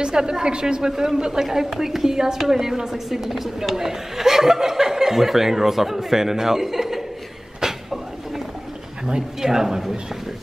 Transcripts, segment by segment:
just got the pictures with him, but like I like he asked for my name and I was like Sydney. He was like, no way. When fangirls are fanning out. I might turn on my voice changer.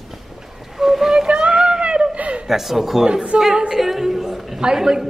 Oh my god! That's so cool. It's so awesome. I like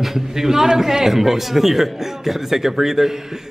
not okay. Emotionally, you gotta take a breather.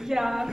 Yeah.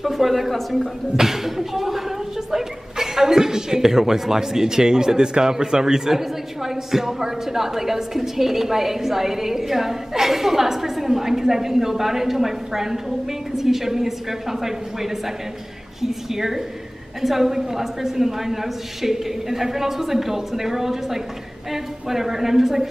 Before the costume contest, oh, I was just like, I was like shaking. Everyone's life's getting changed at this time for some reason. I was like trying so hard to not like I was containing my anxiety. Yeah, I was the last person in line because I didn't know about it until my friend told me because he showed me his script and I was like, wait a second, he's here. And so I was like the last person in line and I was shaking and everyone else was adults and they were all just like, eh, whatever. And I'm just like,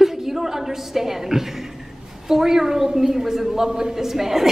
Like you don't understand. Four-year-old me was in love with this man.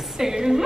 same.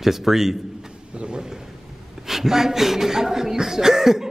Just breathe. Does it work? I feel you. I feel you so.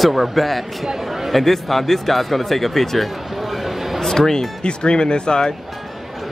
So we're back. And this time, this guy's gonna take a picture. Scream. He's screaming inside.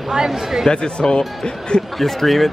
I'm screaming. That's his soul. You're screaming.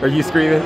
Are you screaming?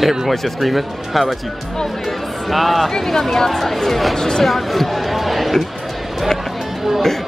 Everyone's just screaming. How about you? Always. Screaming on the outside too. It's just an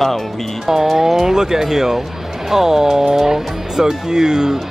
Oh, we. Oh, look at him. Oh, so cute.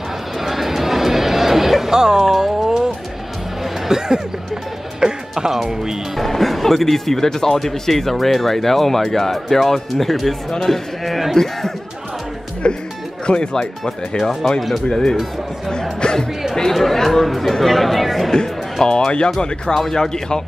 Oh. oh, we. Look at these people. They're just all different shades of red right now. Oh my God. They're all nervous. Don't understand. Clinton's like, what the hell? I don't even know who that is. Favorite horror movie growing up? Oh, y'all gonna cry when y'all get home.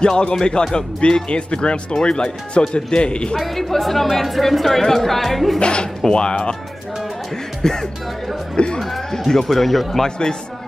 Y'all gonna make like a big Instagram story, like, so today. I already posted on my Instagram story about crying. Wow. you gonna put it on your MySpace?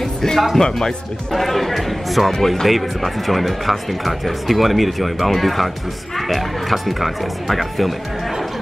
Nice. My MySpace. So our boy David's about to join the costume contest. He wanted me to join, but I don't do contests. Yeah, uh, costume contests. I gotta film it.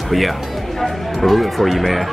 But yeah, we're rooting for you, man.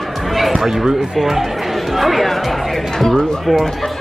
Are you rooting for him? Oh yeah. You rooting for him?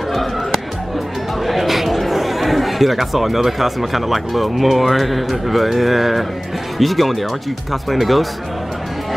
Yeah, like I saw another costume I kind of like a little more, but yeah. You should go in there. Aren't you cosplaying the ghost?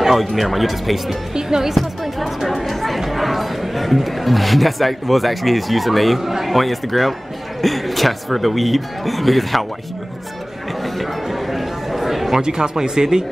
Oh, never mind. You're just pasty. He, no, he's cosplaying Casper. That's like, was actually his username on Instagram. Casper the Weeb, because how white he was. Aren't you cosplaying Sydney? No,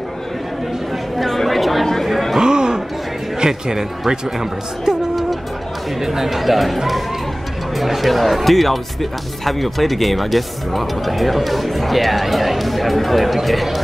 I'm Rachel Amber. Headcanon, Rachel Ambers. He didn't actually die. I feel like, Dude, I was, sti- I was having to play the game. I guess. What, what the hell? yeah, yeah, you haven't played the game.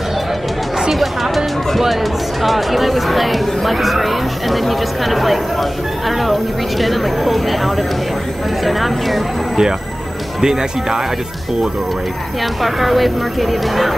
See, what happened was uh, Eli was playing Life is Strange, and then he just kind of like, I don't know, he reached in and like pulled me out of the game. So now I'm here. Yeah. Didn't actually die. I just pulled her away. Yeah, I'm far, far away from Arcadia Bay now.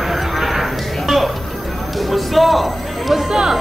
What's up? What's up?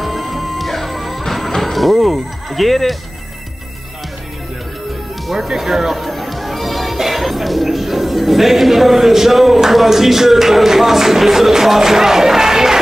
Ooh, get it. Work it, girl. Thank you for coming to the show. If you want a t-shirt or a costume, just to the toss it out.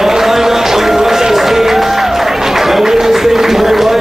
All line up on the rest of the stage. And winners, thank you very much.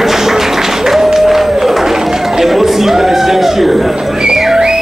And we'll see you guys next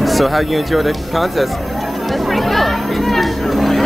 year. So how you enjoy the contest? That's pretty cool.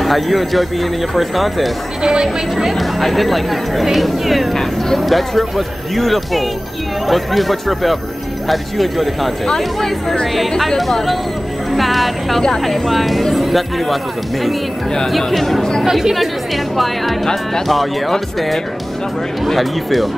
How you enjoy being in your first contest? Did you like my trip? I did like the trip. Thank you. That trip was beautiful. Thank you. Most beautiful trip ever. How did you enjoy the contest? Honestly, first trip is I'm good a luck. little mad about got this. Pennywise. That Pennywise was amazing. I mean, Yeah, you no, can you can understand why I'm uh, That's, mad. that's, Oh yeah, I understand. How do you feel?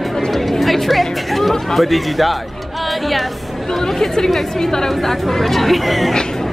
I tripped. But did you die? Yes. The little kid sitting next to me thought I was the actual Richie.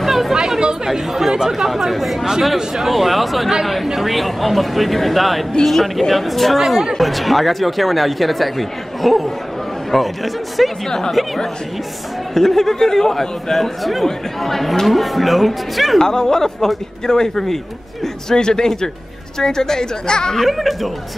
that was the I funniest low- thing. How do you feel when I took off my contest? wig, I she thought it was was cool. I also enjoyed I how know. three, almost three people died just trying to get down the steps. True. I got you on camera now. You can't attack me. Oh, Oh, it doesn't save you not from how that works. Pennywise. you didn't even Pennywise. You float too. I don't want to float. Get away from me. Stranger danger. Stranger danger. Ah! I am an adult.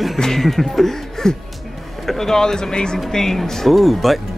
Look at all these amazing things. Ooh, buttons.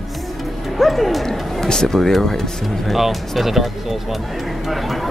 It's Simply there, right? Simply right. Oh, so there's a Dark Souls one.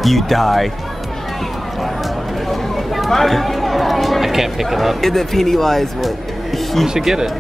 You die. I can't pick it up. In the Pennywise one. You should get it.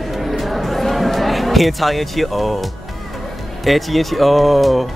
Hentai Enchi. Oh. Enchi Enchi. Oh.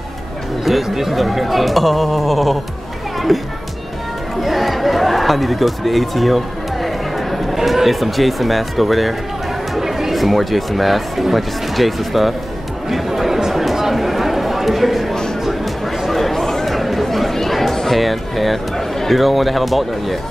This, this is over here too. Oh. I need to go to the ATM. There's some Jason mask over there. Some more Jason masks. Bunch of Jason stuff. Pan, pan. You don't want to have a boat done yet.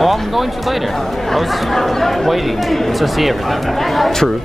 Well, I'm going to later. I was waiting to see everything. True.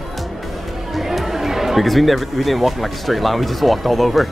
Because we never, we didn't walk in like a straight line. We just walked all over.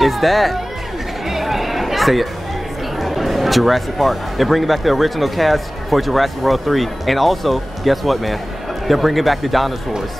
Is that? Say it. Jurassic Park. They're bringing back the original cast for Jurassic World 3. And also, guess what, man? They're bringing back the dinosaurs.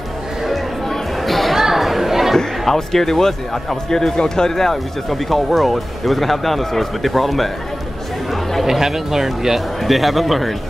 I was scared it wasn't. I, I was scared it was gonna cut it out. It was just gonna be called World. It was gonna have dinosaurs, but they brought them back. They haven't learned yet. They haven't learned.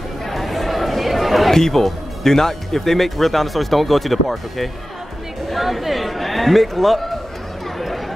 People, do not, if they make real dinosaurs, don't go to the park, okay? McLovin.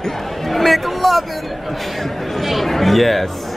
McLovin. Yes.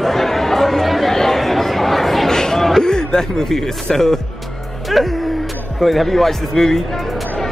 that movie was so. Wait, have you watched this movie?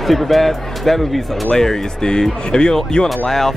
Superbad. That movie's hilarious, dude. If you you want to laugh,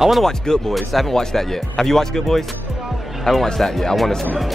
I want to watch Good Boys. I haven't watched that yet. Have you watched Good Boys? I haven't watched that yet. I want to see it.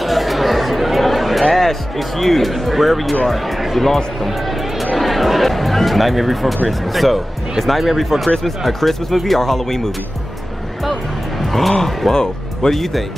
Ash, it's you. Wherever you are, you lost them. Nightmare Before Christmas. So, is Nightmare Before Christmas a Christmas movie or a Halloween movie? Both. Whoa. What do you think?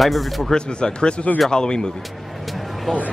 Nightmare Before Christmas a Christmas movie or Halloween movie? Both.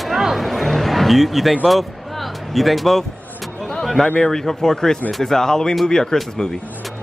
You you think both? Both. You think both? Both. Nightmare Before Christmas is it a Halloween movie or a Christmas movie?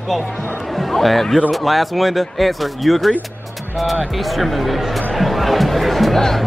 Both. And you're the last one to answer. You agree? Uh, Easter movie.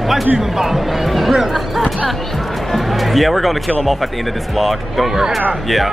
Why'd you even bother? Really? Yeah, we're going to kill him off at the end of this vlog. Don't worry. Yeah.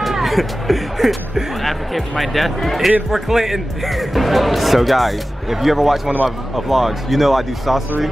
Advocate for my death. In for Clinton. so guys, if you ever watch one of my uh, vlogs, you know I do sorcery.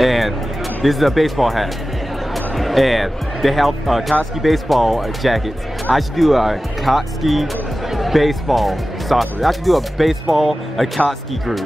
And this is a baseball hat. And they have uh, Akatsuki baseball jackets. I should do a Akatsuki baseball sorcery. I should do a baseball Akatsuki group.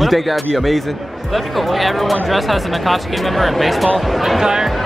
You think that'd be amazing? That'd be cool. Like everyone dressed as an Akatsuki member in baseball attire.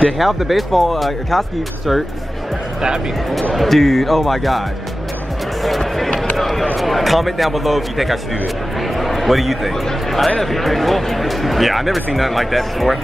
They have the baseball uh, Akatsuki shirts. That'd be cool. Dude, oh my god. Comment down below if you think I should do it. What do you think? I think that'd be pretty cool. Yeah, I've never seen nothing like that before.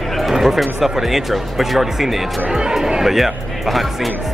We're filming stuff for the intro, but you've already seen the intro. But yeah, behind the scenes.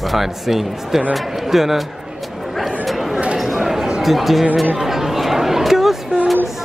Behind the scenes. Dinner, dinner. Dun. Ghostface.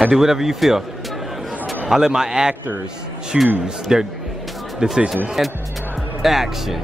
I do whatever you feel. I let my actors choose their decisions. And action.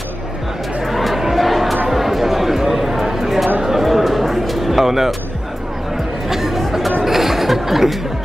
Oh no.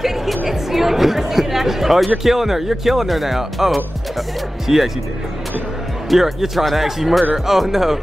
it's you like the first thing it actually. Oh, you're killing her. You're killing her now. Oh, uh, she actually did. You're you're trying to actually murder. Oh no.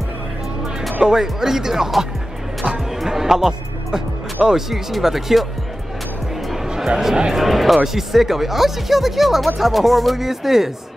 Oh wait, what are you doing? Oh, oh, I lost. Oh, she she about to kill. Oh, she's sick of it. Oh, she killed the killer. What type of horror movie is this?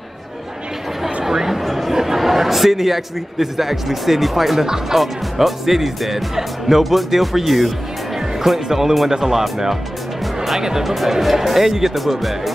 Sydney actually, this is actually Sydney fighting the. Oh, oh, Sydney's dead. No book deal for you. Clinton's the only one that's alive now. I get the book bag. And you get the book bags.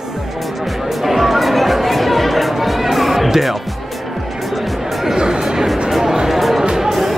Dell.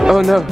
Oh no.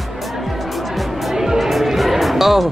Oh.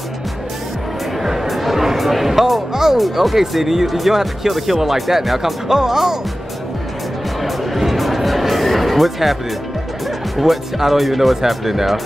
Oh, oh, okay, Sydney. You, you don't have to kill the killer like that now. Come. Oh, oh. What's happening? What? I don't even know what's happening now.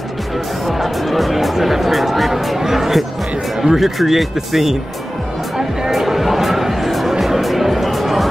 Recreate the scene.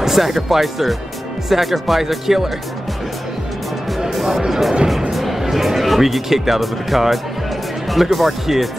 Sacrifice her. Sacrifice her. Kill. We get kicked out of the con. Look at our kids.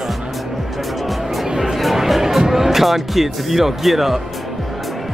Con kids, if you don't get up,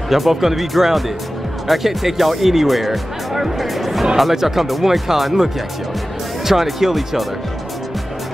y'all both gonna be grounded. I can't take y'all anywhere. I'll let y'all come to one con. Look at y'all. Trying to kill each other.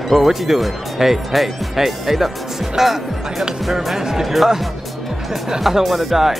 Oh, what you doing? Hey, hey, hey, hey, no. Uh, I got a spare mask if you're. uh, I don't want to die.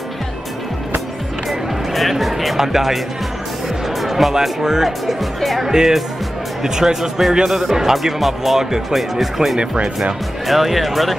I'm dying. My last word is the treasure's buried under the. I'm giving my vlog to Clinton. It's Clinton and friends now. Hell yeah, brother.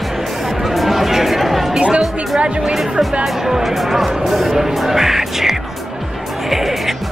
He's still, he graduated from Bad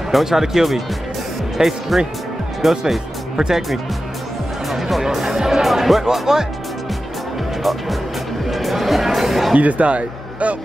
Boys. Don't try to kill me. Hey, Scream. Ghostface, protect me. What, what, what? Oh. You just died. Oh.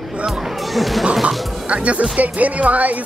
I just escaped anyways.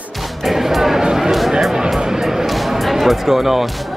What's going on?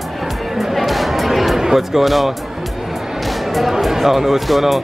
What's going on? I don't know what's going on.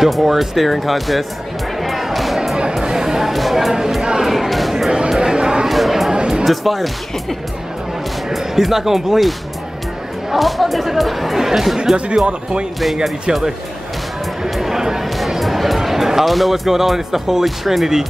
The horror staring contest. Just fight him. He's not gonna blink. Oh, oh, there's another. You have to do all the pointing thing at each other. I don't know what's going on. It's the Holy Trinity.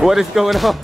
What is going on?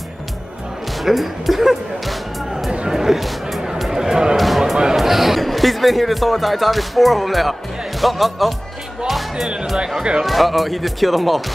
He's been here this whole entire time. It's four of them now. Oh, oh, oh. He walked in and was like, okay. Uh-oh, he just killed them all.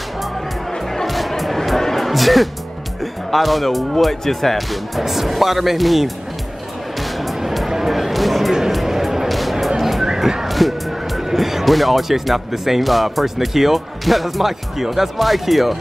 I don't know what just happened. Spider-Man meme. when they're all chasing after the same uh, person to kill. No, that's my kill. That's my kill.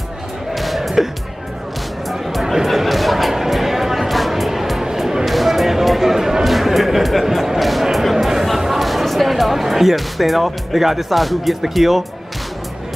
Standoff. Yeah, stand off. They gotta decide who gets the kill.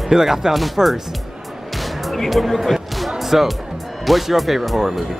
He's like, I found them first. So, what's your favorite horror movie?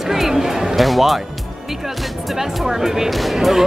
Scream. And why? Because it's the best horror movie.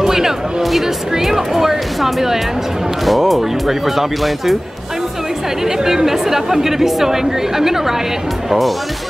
Wait, no. Either Scream or Zombieland. Oh, you ready for Zombieland too? I'm so excited. If they mess it up, I'm gonna be so angry. I'm gonna riot. Oh. Honestly,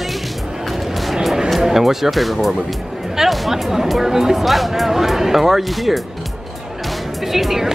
And what's your favorite horror movie? I don't watch a lot of horror movies, so I don't know. And why are you here? But she's here.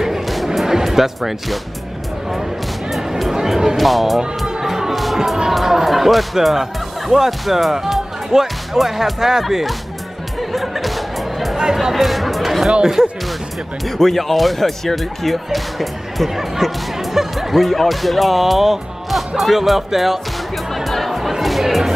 That's friendship. Oh. What the? What the? What? What has happened? I love No, two are skipping. When you all uh, share the kill. when you all share, oh, feel left out.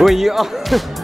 When you, all,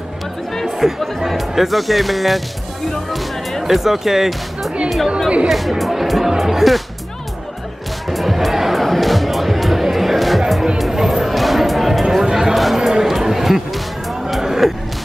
it's okay, man. You don't know who that is? It's okay. Okay, you don't know.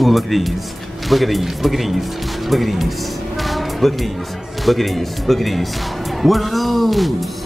Ooh, look at these. Look at these. Look at these. Look at these. Look at these. Look at these. Look at these. What are those?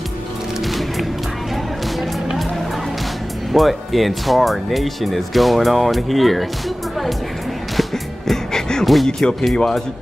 What in tarnation is going on here? when you kill Pennywise you-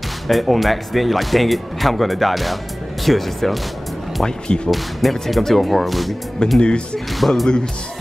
on accident, you're like, dang it, I'm gonna die now. Kills yourself. White people never take them to a horror movie. Balloons, balloons.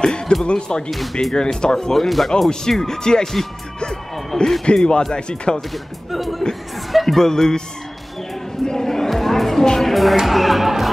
The balloons start getting bigger and they start floating. Like, oh shoot, she actually, Pennywise actually comes again. Balloons.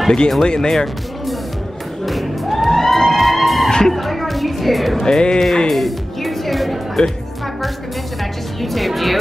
They're getting lit in there. Going on YouTube. Hey. YouTube. YouTubed you.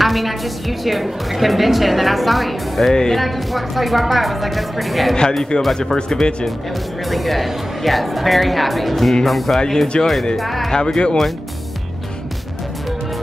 I mean, I just YouTube a convention and then I saw you. Hey. Then I just wa- saw you walk by. I was like, that's pretty good. How do you feel about your first convention? It was really good. Yes, very happy. Mm, I'm glad you enjoyed it. Have a good one.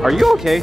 Are you okay?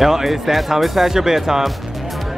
No, it's that time. It's past your bedtime.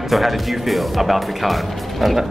So how did you feel about the con?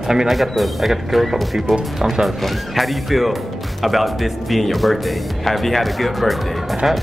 I mean, I got the I got to kill a couple people. I'm satisfied. How do you feel about this being your birthday? Have you had a good birthday? I had,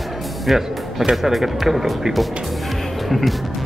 yes, like I said, I got to kill a couple people.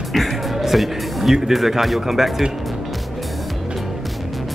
So you, you this is a con you'll come back to?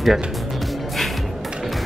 Yes.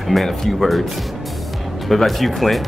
A Man, a few words. What about you, Clint?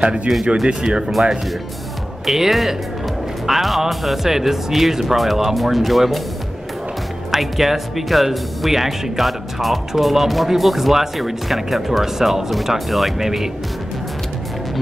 How did you enjoy this year from last year? It, I don't honestly say this year's is probably a lot more enjoyable. I guess because we actually got to talk to a lot more people. Because last year we just kind of kept to ourselves and we talked to like maybe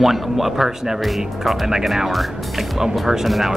one a person every in like an hour, like a person an hour.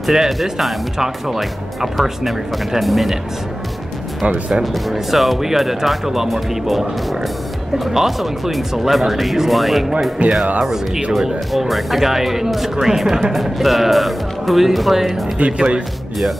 Today, at this time we talked to like a person every fucking ten minutes. Understandable. So we got to talk to a lot more people. Also including celebrities like Yeah, I really Skeet enjoyed Ul- that. Ulrich, the guy in Scream. the who did he play? He plays, yeah.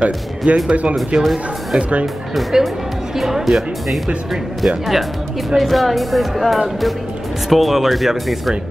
Uh, yeah, he plays one of the killers in Scream. Billy? Keylord? Yeah. Yeah, he plays Scream. Yeah. Yeah. He plays uh he plays uh Billy. Spoiler alert if you haven't seen Scream.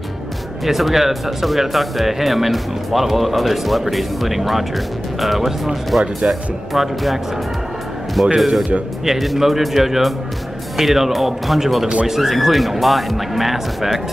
Yeah, so we gotta so we gotta talk to him and a lot of other celebrities, including Roger. Uh, what's his name? Roger Jackson. Roger Jackson. Mojo who- Jojo. Yeah, he did Mojo Jojo. He did a, a bunch of other voices, including a lot in like Mass Effect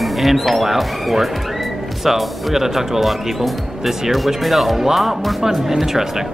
and Fallout 4. So we got to talk to a lot of people this year, which made it a lot more fun and interesting.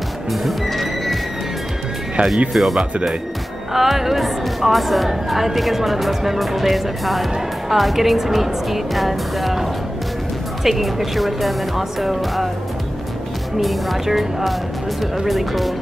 How do you feel about today? Uh, it was awesome. I think it's one of the most memorable days I've had. Uh, getting to meet Skeet and uh, taking a picture with them, and also uh, meeting Roger uh, was a really cool.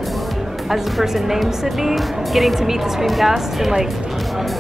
As a person named Sydney, getting to meet the Screamcast and like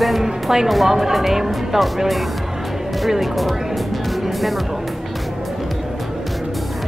them playing along with the name felt really, really cool, memorable.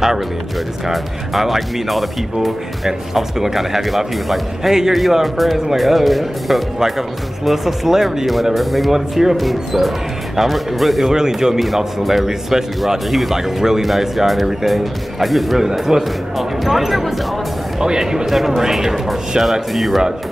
I really enjoyed this con. I like meeting all the people, and I was feeling kind of happy. A lot of people was like, "Hey, you're Eli and friends." I'm like, "Oh, yeah." Felt like I was a little celebrity or whatever. Made me want to tear up and stuff. I really, really enjoyed meeting all the celebrities, especially Roger. He was like a really nice guy and everything. Like he was really nice, wasn't he? Oh, he was Roger amazing. was awesome. Oh yeah, he was definitely my favorite part. Shout out to you, Roger.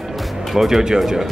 Mojo Jojo.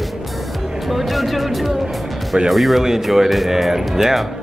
Mojo Jojo. But yeah, we really enjoyed it, and yeah.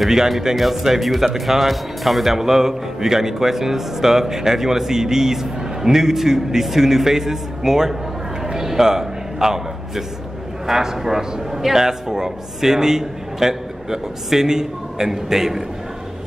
If you got anything else to say, if you was at the con, comment down below. If you got any questions, stuff, and if you want to see these new two, these two new faces more, uh, I don't know, just Ask for us. Yeah. ask for them. Sydney and uh, Sydney and David.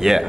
Yeah.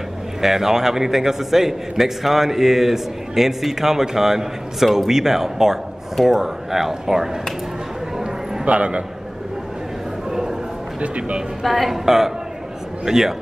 And I don't have anything else to say. Next con is NC Comic Con, so Weeb out or horror out or I don't know. Just do both. Bye. Uh, yeah.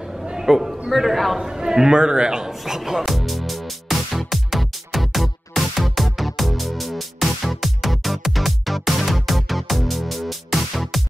Oh, Murder out. murder out.